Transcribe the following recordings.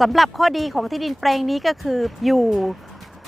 สำหรับข้อดีของที่ดินแปลงนี้ก็คืออยู่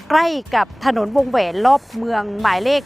ใกล้กับถนนวงแหวนรอบเมืองหมายเลข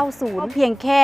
290 เพียงแค่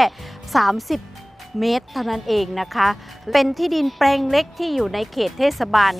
30 เมตรเท่านั้นเองนะคะ เป็นที่ดินแปลงเล็กที่อยู่ในเขตเทศบาล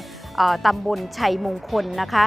ตำบลชัยมงคลนะคะ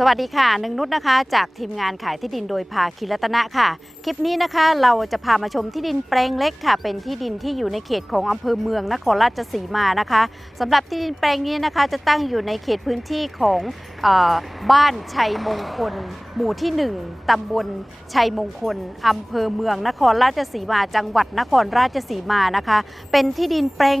สวัสดีค่ะหนึ่งนุชนะคะ จากทีมงานขายที่ดินโดยภาคิรัตนะค่ะ คลิปนี้นะคะเราจะพามาชมที่ดินแปลงเล็กค่ะ เป็นที่ดินที่อยู่ในเขตของอำเภอเมืองนครราชสีมานะคะสำหรับที่ดินแปลงนี้นะคะ จะตั้งอยู่ในเขตพื้นที่ของออบ้านชัยมงคล หมู่ที่ 1ตำบลชัยมงคลอำเภอเมืองนครราชสีมา จังหวัดนครราชสีมานะคะ เป็นที่ดินแปลง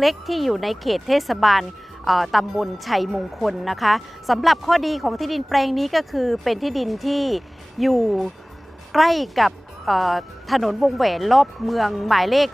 เล็กที่อยู่ในเขตเทศบาล ตำบลชัยมงคลนะคะสำหรับข้อดีของที่ดินแปลงนี้ก็คือเป็นที่ดินที่อยู่ใกล้กับถนนวงแหวนรอบเมืองหมายเลข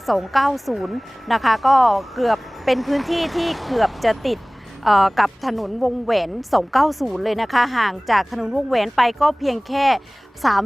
290 นะคะ ก็เกือบเป็นพื้นที่ที่เกือบจะติดกับถนนวงแหวน 290 เลยนะคะ ห่างจากถนนวงแหวนไปก็เพียงแค่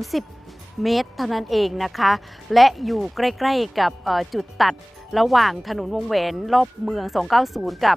30 เมตรเท่านั้นเองนะคะ และอยู่ใกล้ ๆ กับจุดตัดระหว่างถนนวงแหวนรอบเมือง 290 กับ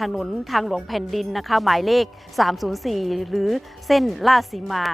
ถนนทางหลวงแผ่นดินนะคะหมายเลข 304 หรือเส้นลาดสีมา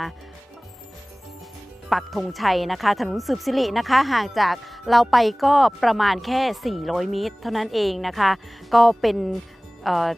ปักธงชัยนะคะ ถนนสืบสิรินะคะห่างจากเราไปก็ประมาณแค่ 400 เมตร เท่านั้นเองนะคะ ก็เป็น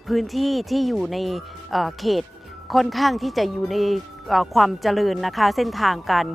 พื้นที่ที่อยู่ในเขตค่อนข้างที่จะอยู่ในความเจริญนะคะ เส้นทางการ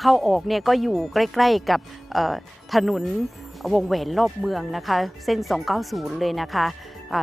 เข้าออกเนี่ยก็อยู่ใกล้ๆกับถนนวงแหวนรอบเมืองนะคะ เส้น 290 เลยนะคะ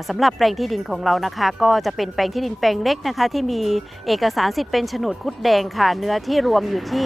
สำหรับแปลงที่ดินของเรานะคะ ก็จะเป็นแปลงที่ดินแปลงเล็กนะคะ ที่มีเอกสารสิทธิ์เป็นโฉนดคุดแดงค่ะ เนื้อที่รวมอยู่ที่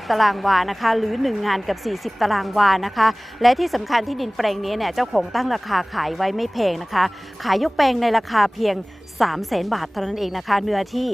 140 ตารางวานะคะ หรือ 1 งานกับ 40 ตารางวานะคะ และที่สำคัญที่ดินแปลงนี้เนี่ยเจ้าของตั้งราคาขายไว้ไม่แพงนะคะ ขายยกแปลงในราคาเพียง 3 0 0แสนบาทเท่านั้นเองนะคะ เนื้อที่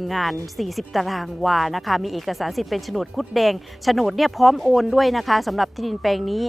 1 งาน 40 ตารางวานะคะ มีเอกสารสิทธิ์เป็นโฉนดคุดแดงโฉนดเนี่ยพร้อมโอนด้วยนะคะสำหรับที่ดินแปลงนี้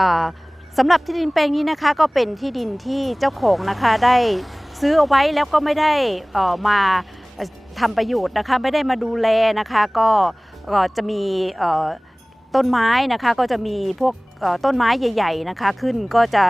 อ่า สำหรับที่ดินแปลงนี้นะคะก็เป็นที่ดินที่เจ้าของนะคะได้ซื้อเอาไว้แล้วก็ไม่ได้อ่อมาเอ่อทำประโยชน์นะคะไม่ได้มาดูแลนะคะก็จะมีต้นไม้นะคะก็จะมีพวกต้นไม้ใหญ่ ๆนะคะ ขึ้นก็จะ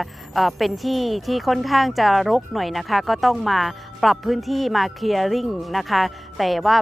เป็นที่ที่ค่อนข้างจะรกหน่อยนะคะ ก็ต้องมาปรับพื้นที่มาเคลียร์ริงนะคะ แต่ว่า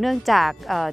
เนื่องจาก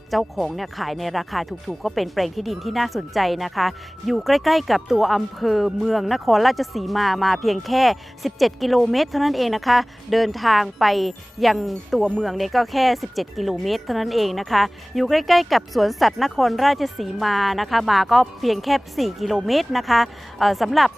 เจ้าของเนี่ยขายในราคาถูกๆ ก็เป็นแปลงที่ดินที่น่าสนใจนะคะ อยู่ใกล้ๆกับตัวอำเภอเมืองนครราชสีมามาเพียงแค่ 17 กิโลเมตร เท่านั้นเองนะคะ เดินทางไปยังตัวเมืองเนี่ยก็แค่ 17 กิโลเมตร เท่านั้นเองนะคะ อยู่ใกล้ๆกับสวนสัตว์นครราชสีมานะคะ มาก็เพียงแค่ 4 กิโลเมตรนะคะสำหรับ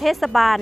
เทศบาล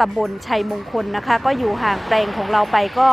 ตำบลชัยมงคลนะคะ ก็อยู่ห่างแปลงของเราไปก็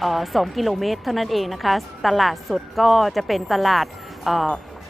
เอ่อ2กิโลเมตร เท่านั้นเองนะคะ ตลาดสดก็จะเป็นตลาด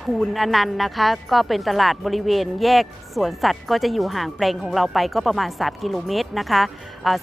ภูนอนันต์นะคะ ก็เป็นตลาดบริเวณแยกสวนสัตว์ก็จะอยู่ห่างแปลงของเราไปก็ประมาณ 3 กิโลเมตรนะคะ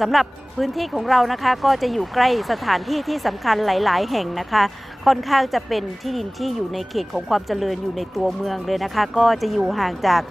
สำหรับพื้นที่ของเรานะคะก็จะอยู่ใกล้สถานที่ที่สำคัญหลาย ๆ แห่งนะคะ ค่อนข้างจะเป็นที่ดินที่อยู่ในเขตของความเจริญอยู่ในตัวเมืองเลยนะคะ ก็จะอยู่ห่างจาก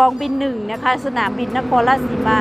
กองบินหนึ่งนะคะสนามบินนครราชสีมา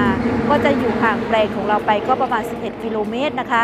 ก็จะอยู่ห่างแปลงของเราไปก็ประมาณ 11 กิโลเมตรนะคะ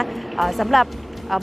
สำหรับ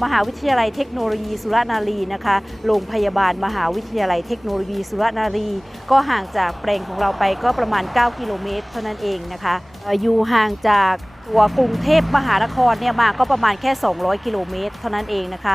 มหาวิทยาลัยเทคโนโลยีสุรนารีนะคะ โรงพยาบาลมหาวิทยาลัยเทคโนโลยีสุรนารี ก็ห่างจากแปลงของเราไปก็ประมาณ 9 กิโลเมตรเท่านั้นเองนะคะ อยู่ห่างจากตัวกรุงเทพมหานครเนี่ยมาก็ประมาณแค่ 200 กิโลเมตร เท่านั้นเองนะคะ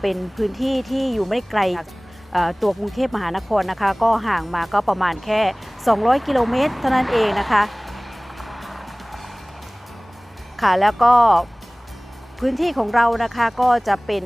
เป็นพื้นที่ที่อยู่ไม่ไกลจากตัวกรุงเทพมหานครนะคะ ก็ห่างมาก็ประมาณแค่ 200 กิโลเมตรเท่านั้นเองนะคะ ค่ะแล้วก็พื้นที่ของเรานะคะก็จะเป็น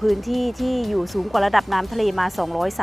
พื้นที่ที่อยู่สูงกว่าระดับน้ำทะเลมา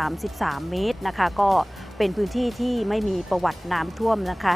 233 เมตรนะคะ ก็เป็นพื้นที่ที่ไม่มีประวัติน้ำท่วมนะคะ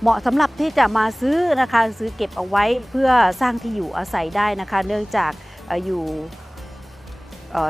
เหมาะสำหรับที่จะมาซื้อนะคะซื้อเก็บเอาไว้เพื่อสร้างที่อยู่อาศัยได้นะคะ เนื่องจากอยู่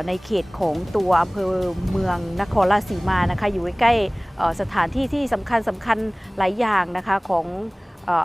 ในเขตของตัวอำเภอเมืองนครราชสีมานะคะอยู่ใกล้ๆสถานที่ที่สำคัญสำคัญหลายอย่างนะคะของ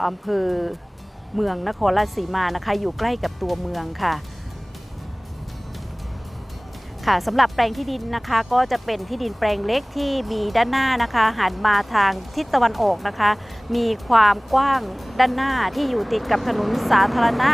อำเภอเมืองนครราชสีมานะคะอยู่ใกล้กับตัวเมืองค่ะค่ะสำหรับแปลงที่ดินนะคะก็จะเป็นที่ดินแปลงเล็กที่มีด้านหน้านะคะหันมาทางทิศตะวันออกนะคะ มีความกว้างด้านหน้าที่อยู่ติดกับถนนสาธารณะ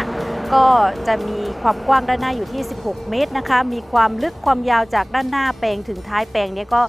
ก็จะมีความกว้างด้านหน้าอยู่ที่ 16 เมตรนะคะ มีความลึกความยาวจากด้านหน้าแปลงถึงท้ายแปลงนี้ก็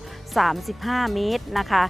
35 เมตรนะคะ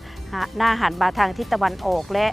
หน้าหันมาทางทิศตะวันออกและ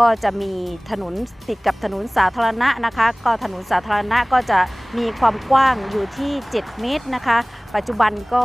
ก็จะมีถนนติดกับถนนสาธารณะนะคะ ก็ถนนสาธารณะก็จะมีความกว้างอยู่ที่ 7 เมตรนะคะ ปัจจุบันก็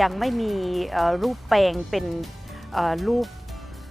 ยังไม่มีรูปแปลงเป็นรูป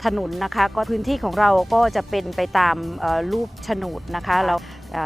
ถนนนะคะ ก็พื้นที่ของเราก็จะเป็นไปตามรูปโฉนดนะคะเรา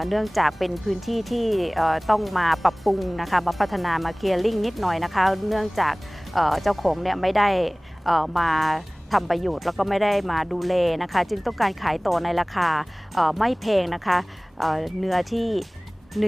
เนื่องจากเป็นพื้นที่ที่ต้องมาปรับปรุงนะคะมาพัฒนามาเคลียร์ลิงนิดหน่อยนะคะ เนื่องจากเจ้าของเนี่ยไม่ได้มาทำประโยชน์แล้วก็ไม่ได้มาดูแลนะคะ จึงต้องการขายต่อในราคาไม่แพงนะคะเเนื้อที่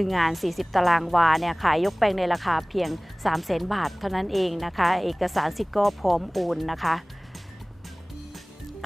1งาน 40 ตารางวาเนี่ยขายยกแปลงในราคาเพียง 3 0 0 0 0 0 บาทเท่านั้นเองนะคะ เอกสารสิทธิ์ก็พร้อมโอนนะคะ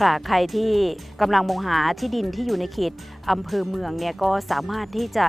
ค่ะใครที่กำลังมองหาที่ดินที่อยู่ในเขตอำเภอเมืองเนี่ยก็สามารถที่จะ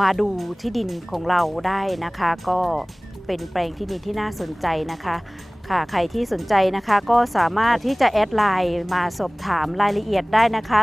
มาดูที่ดินของเราได้นะคะ ก็เป็นแปลงที่ดินที่น่าสนใจนะคะค่ะใครที่สนใจนะคะก็สามารถที่จะแอดไลน์มาสอบถามรายละเอียดได้นะคะ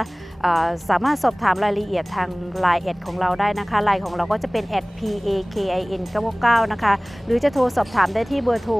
สามารถสอบถามรายละเอียดทางไลน์แอดของเราได้นะคะไลน์ของเราก็จะเป็น p a k i n 999นะคะ หรือจะโทรสอบถามได้ที่เบอร์โทร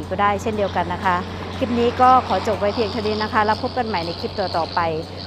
0814133164 ก็ได้เช่นเดียวกันนะคะ คลิปนี้ก็ขอจบไว้เพียงเท่านี้นะคะ แล้วพบกันใหม่ในคลิปต่อๆไป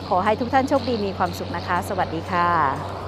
ขอให้ทุกท่านโชคดีมีความสุขนะคะ สวัสดีค่ะ